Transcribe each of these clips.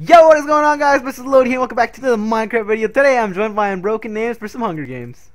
Yo, what is going on guys? This is Lodi here. Welcome back to the Minecraft video. Today I'm joined by Unbroken Names for some Hunger Games.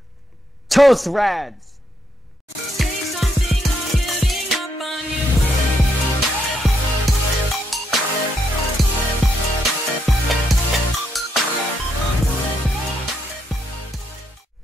Toast Rads! Say something, I'm giving up on you.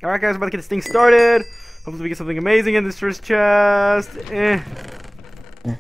Alright guys, we're about to get this thing started. Hopefully we get something amazing in this first chest. Eh.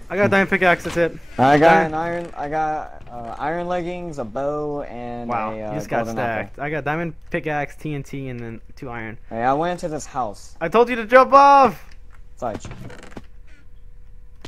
I got a diamond pickaxe, that's it. I got Iron- an iron, I got uh, iron leggings, a bow, and Wow, a uh, you just got golden apple. stacked. I got diamond pickaxe, TNT, and then two iron. Hey, I went into this house. I told you to jump off! Fudge.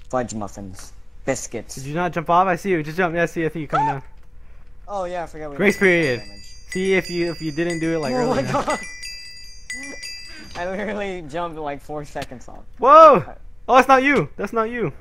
Fudge muffins. Biscuits. Did you not jump off? I see you. Just jump. Yeah, I see. I see you coming down. Oh yeah, I forgot we Grace period. See if you if you didn't do it like oh my earlier. god! I literally jumped like four seconds off. Whoa! Oh, that's not you. That's not you.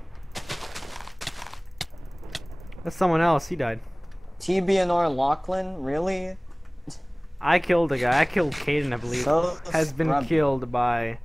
That's someone else. He died. TBNR Lachlan, really? I killed a guy. I killed Caden, I believe. So has been killed by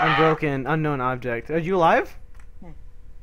unbroken unknown object. Are you alive? Hmm.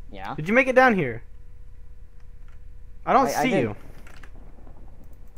Yeah. Did you make it down here? I don't I- I see did. you.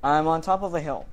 I'm on top of a hill.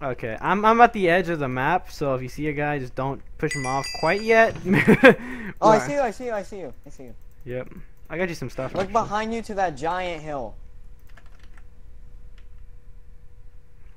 Okay, I'm I'm at the edge of the map, so if you see a guy, just don't push him off quite yet. Oh, I see you, I see you, I see you, I see you. Yep. I got you some stuff. Look actually. behind you to that giant hill.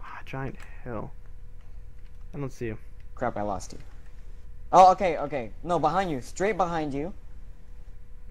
Ah, giant hill. I don't see you. Crap, I lost you. Oh, okay, okay. No, behind you. Straight behind you.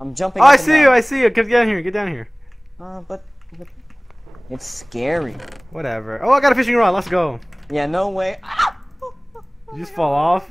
I'm jumping Oh, I see you. I see you. Get down here. Get down here. Uh, but, but... It's scary. Whatever. Oh, I got a fishing rod. Let's go. Yeah, no way. Ah! Did you just fall off?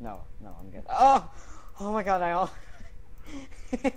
No, no, I'm good. Oh! Oh my god, I all...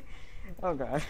oh god.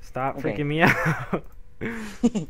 Stop Okay. freaking me out.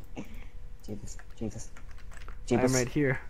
Jesus, Jesus. I'm Jesus. right here.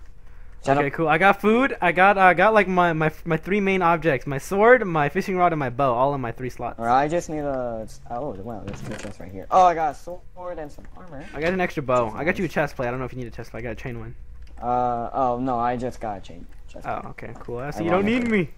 Shut okay, up. cool. I got food. I got I got like my, my my three main objects: my sword, my fishing rod, and my bow, all in my three slots. Alright, I just need a... Oh, wow, there's two chests right here. Oh, I got a sword and some armor. I got an extra bow. I got you a chest plate. I don't know if you need a chest plate. I got a chain one. Uh, oh, no, I just got a chain. Chest Oh, okay, cool. I you don't need me.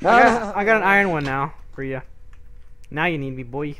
No, I got, I got an iron one now for you. Now you need me, boy.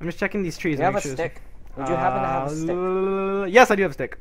I'm just checking these trees. Do you have a sure stick? Would you happen to have a stick? Uh, Yes, I do have a stick.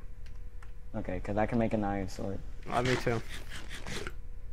Okay, because I can make an iron sword. Uh, me too.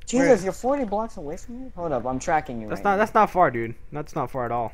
Jesus, you're 40 blocks away from me? Hold up, I'm tracking you That's right not that's not far, dude. That's not far at all.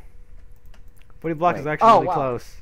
Forty blocks is Wait. actually Oh, really wow. close.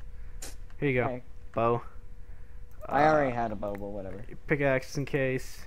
Here you go, Okay. bow. I Uh, already had a bow, but whatever. pickaxe in case.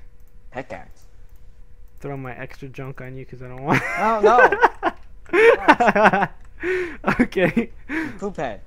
Pickaxe. Throw my extra junk on you because I don't want. Oh, no. okay. Poop head.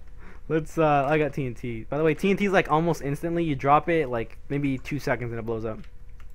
Let's. uh I got TNT. By the way, TNT's like almost instantly. You drop it like maybe two seconds and it blows up.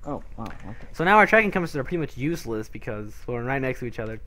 Oh, wow, okay. So now our tracking compasses are pretty much useless because we're right next to each other.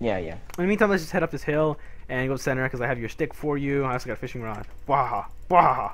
Yeah, yeah. In the meantime, let's just head up this hill and go center because I have your stick for you. I also got a fishing rod. Waha, waha.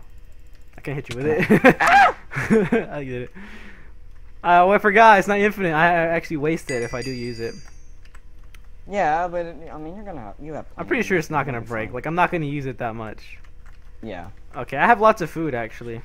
I can't hit you with it. I get it. Uh, well, I forgot. It's not infinite. I, I actually waste it if I do use it. Yeah, but, I mean, you're gonna you have... I'm pretty sure it's not gonna break. Like I'm not gonna use it that much. Yeah. Okay, I have lots of food actually.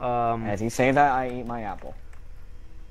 Um. As you say that, I eat my apple.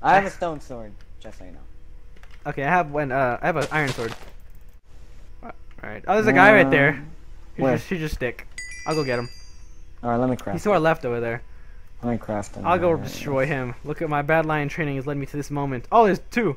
I have a stone sword, just so you know. Okay, I have one. Uh, I have an iron sword. All right. Oh, there's a guy right there. Um, Here's where? your, here's your stick. I'll go get him. Alright, let me craft He's to our left over there. Let me craft it. I'll go destroy him. Look at my Badlion training has led me to this moment. Oh, there's two.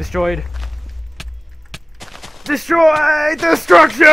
Destroyed. Destroy destruction!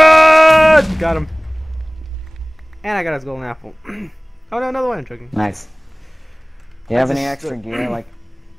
Got him. And I got his golden apple. oh no, another one. I'm joking. Nice. Do you have any extra gear, like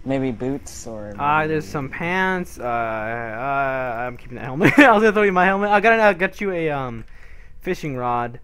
maybe boots or? Ah, there's some pants. Uh, uh, I'm keeping that helmet. I was gonna throw you my helmet. I got I got you a um, fishing rod.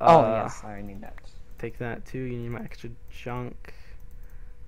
Oh Uh, yes, I need that. Take that too. You need my extra junk.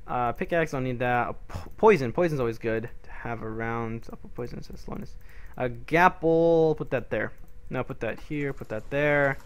Uh, pickaxe, don't need that. Uh, po- poison. Poison's always good have around. I'll put poison as slowness. A gapple. Put that there. No, put that here. Put that there.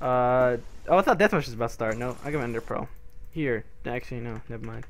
Uh, oh, I thought deathmatch was about to start. No, I got Ender Pearl. Here. Actually, no. Never mind.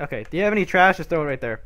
Okay. Do you have any trash? Just throw it right there.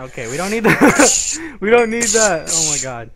Okay, we don't need that. we don't need that. Oh my god.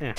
Yeah.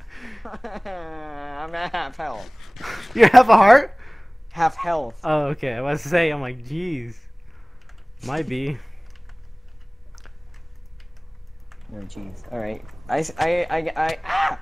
I'm at half health. you have a heart? Half health. Oh, okay. I was to say, I'm like, jeez. Might be. Oh jeez. Alright. I, I, I, ah!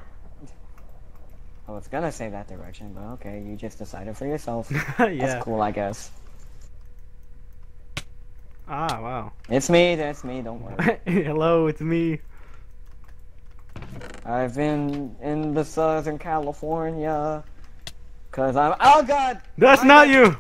I was gonna say that direction, but okay, you just decided for yourself. yeah. That's cool, I guess. Ah, wow. It's me, that's me, don't worry. Hello, it's me. I've been in the Southern California. Cause I'm, oh god! That's I'm not you.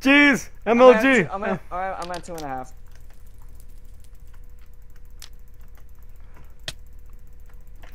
Jeez, I'm at, MLG. I'm at, alright, I'm at two and a half.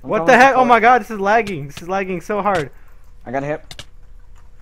I'm what the heck? Oh my god, this is lagging. This is lagging so hard. I got a hit.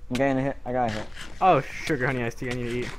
I'm getting a hit. I got a hit. Oh, sugar honey iced tea. I need to eat.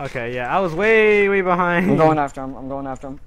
Okay, yeah, I was way, way behind. I'm going after him. I'm going after him.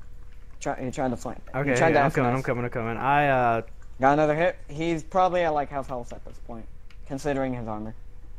Try, he tried to flank. Okay, yeah, to I'm coming, FNS. I'm coming, I'm coming. I, uh, Got another hit. He's probably at like half health at this point, considering his armor.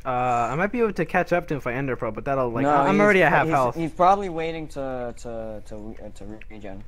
uh, I might be able to catch up to him if I ender pearl, but that'll, like, No, I'm already at half he's, health. He's probably waiting to to to uh, to regen.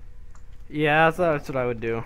Yeah, that's, that's what I would do.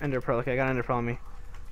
Ender pearl, okay, I got ender pearl on me.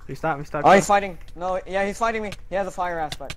He stop me, stop Oh, he's fighting. No, yeah, he's fighting me. He has a fire aspect.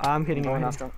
I'm hitting him. after him.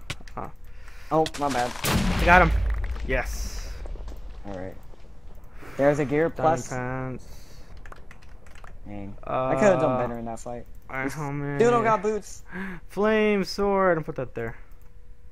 Oh, my bad. I got him. Yes. All right. There's a gear plus. pants. Dang. Uh, I could have done better in that fight. Helmet. Dude, don't got boots. Flame sword. I'll put that there.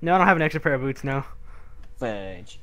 No, I don't have an extra pair of boots. No. Fudge.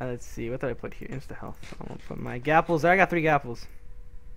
Uh, let's see. What did I put here? Insta health. I'll put my gapples there. I got three gapples.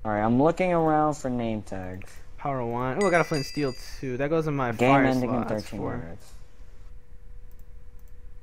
All right, I'm looking around for name tags. Power one. Oh, I got a flint steel too. That goes in my Game fire ending in slot. That's 13 four. words.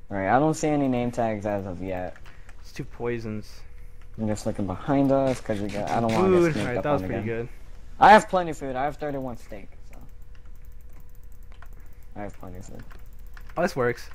Alright, I don't see any name tags as of yet. It's two poisons. I'm just looking behind us because we got. I don't want to get sneaked Alright, up that was on pretty again. good. I have plenty of food. I have 31 steak, so. I have plenty of food. Oh, this works.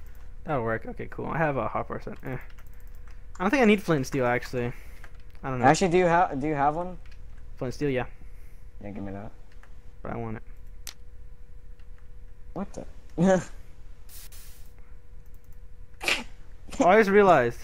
That'll work. Okay, cool. I have a hot person. Eh. I don't think I need flint and steel actually. I don't know. Actually, do you have do you have one? flint and steel, yeah, Yeah, give me that. But I want it. What the? Oh, I just realized.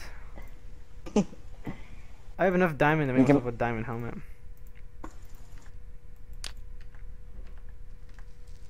I have enough diamond to make myself a diamond helmet.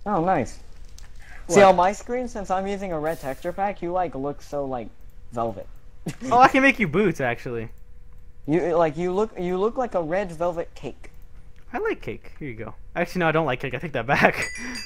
oh, nice. See on my screen, since I'm using a red texture pack, you like look so like velvet. Oh, I can make you boots actually. You like you look you look like a red velvet cake. I like cake. Here you go. Actually, no, I don't like cake. I take that back.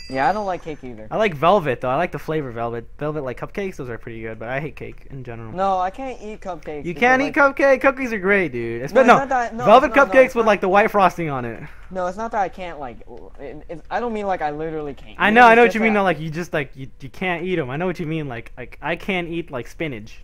Yeah, I don't like cake either. I like velvet though. I like the flavor velvet. Velvet like cupcakes. Those are pretty good, but I hate cake in general. No, I can't eat cupcakes. You can't like, eat cupcake. Cupcakes are great, dude. It's, No, no, that- no, velvet no, no, cupcakes it's with like the white frosting on it. No, it's not that I can't like. It, it, I don't mean like I literally can't. I know, I know what you mean. that- though, like you just like you, you can't eat them. I know what you mean. Like like I can't eat like spinach.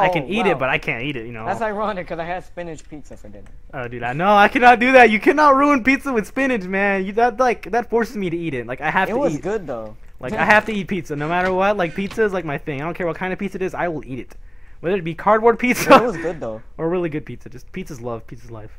I can Oh, eat wow. it, but I can't eat it. You know. That's ironic because I had spinach pizza for dinner. Oh, dude, I know I cannot do that. You cannot ruin pizza with spinach, man. You that like that forces me to eat it. Like I have It to was eat. good though. Like I have to eat pizza no matter what. Like pizza is like my thing. I don't care what kind of pizza it is. I will eat it. Whether it be cardboard pizza It was good though. or really good pizza. Just pizza's love. Pizza's life.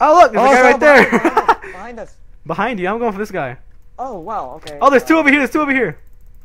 Oh look, there's oh, a guy right there. Behind, us, behind us. Behind you. I'm going for this guy. Oh wow. Okay. Oh, there's uh, two over here. There's two over here.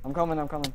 I'm coming. I'm coming.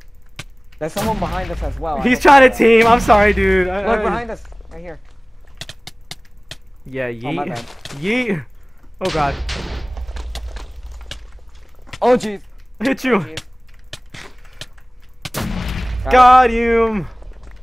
There's someone behind us as well. He's trying to team. I'm sorry, dude. Look I- behind us, right here. Yeah, Oh my yeet. bad. Yeet. Oh god. Oh jeez. Hit you. Jeez. Got Got him.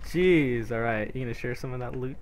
Jeez. All right. You gonna share some of that loot?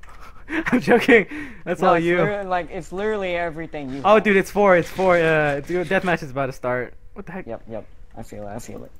I'm joking. That's No, all you. like it's literally everything you. Oh, have. dude, it's four. It's four. Uh, deathmatch is about to start. What the heck? Yep, yep. I feel it. I feel it.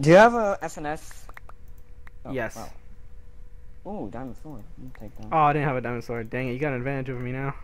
Do you have a SNS? Oh, Yes. wow. Ooh, diamond sword. I'll take that. Oh, I didn't have a diamond sword. Dang it. You got an advantage over me now.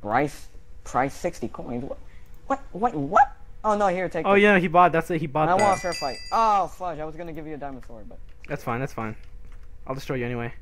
Price, price sixty coins. What? What? What? What? Oh no, here, take. Oh this. yeah, he bought. That's it. He bought I want a fair fight. Oh fudge! I was gonna give you a diamond sword, but That's fine. That's fine. I'll destroy you anyway.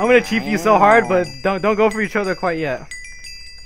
I'm gonna cheap you so hard, but don't don't go for each other quite yet.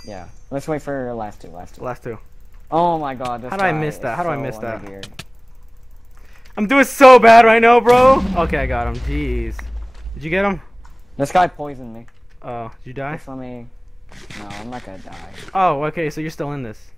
yeah. Let's wait for your last two. Last two. Last two. Oh my god. How do I miss that? How do I miss that? I'm doing so bad right now, bro. Okay, I got him. Jeez. Did you get him? This guy poisoned me. Oh, did you die? Just let me. No, I'm not gonna die. Oh, okay. So you're still in this.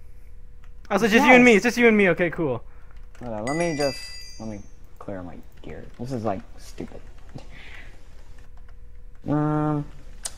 Oh, so it's just you and me. It's just you and me. Okay, cool. Hold on, let me just let me clear my gear. This is like stupid. Um,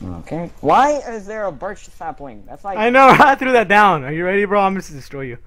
Okay. Why is there a birch sapling? That's like. I know. I threw that down. Are you ready, bro? I'm just to destroy you.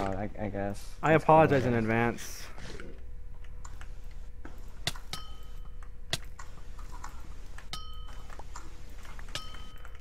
Oh, I, I guess. I That's cool, apologize in advance.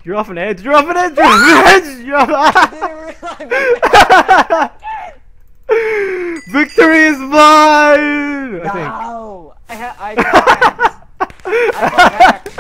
You're off an edge. You're off an edge. You're off an edge. You're off. Didn't realize Victory is mine. I No! I, ha- I call hacks.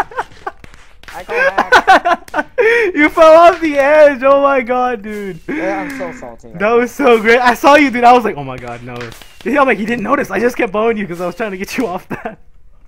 I call hacks. I think. You fell off the edge. Oh my god, dude. Yeah, I'm so salty. That was so great. I saw you, dude. I was like, oh my god, no. I'm like, you didn't notice. I just kept bowing you because I was trying to get you off that.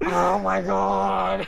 Oh my god.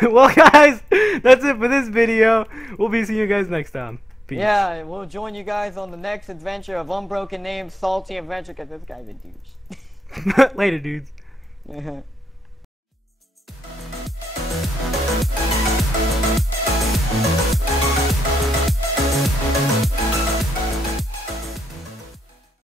well, guys, that's it for this video. We'll be seeing you guys next time. Peace. Yeah, we'll join you guys on the next adventure of Unbroken Name Salty Adventure because this guy's a douche. Later, dudes.